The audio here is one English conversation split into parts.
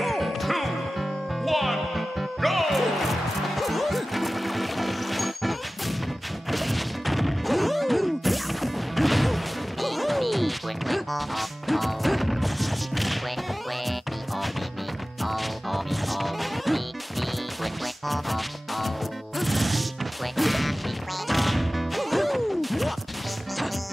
Oh,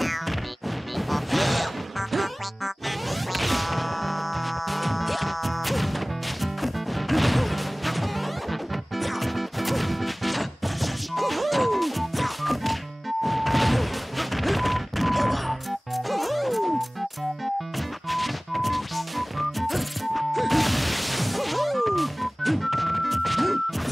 Now.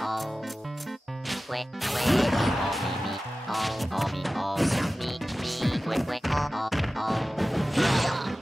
oh, quick, quick, oh, me, me, oh, oh, me, oh, me, me, quick, quick, oh, oh,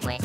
quick,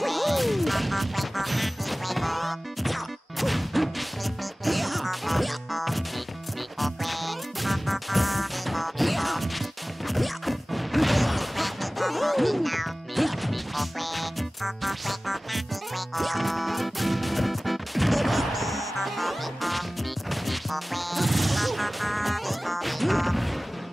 Woo! Oh,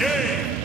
Game!